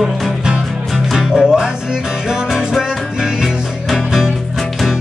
Oh, Isaac Jones with these.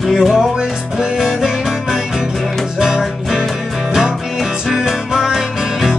You always play the main games And you. Brought me to my knees.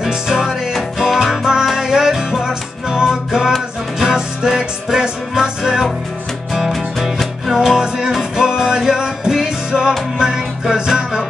And sorry for my outburst No, cause I'm just expressing myself. And it wasn't for your peace of mind Cause I'm a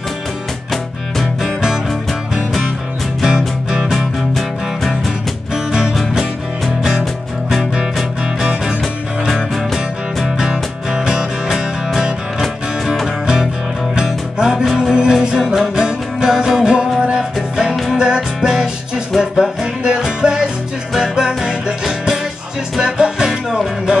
to my name doesn't want after fame that's best. Just left behind the best just left behind the best just left behind no no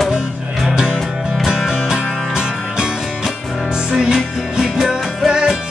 so you can keep your threats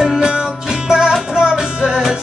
and I'll keep my promises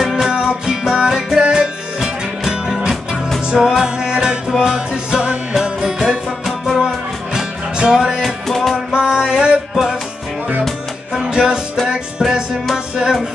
and I'll keep my regrets. So I head out towards the sun and look out for number one. Sorry for my outburst I'm just expressing myself.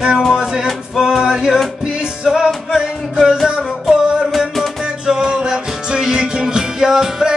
And wasn't for your peace of mind Cause I'm at war with my mental health. So you can keep your friends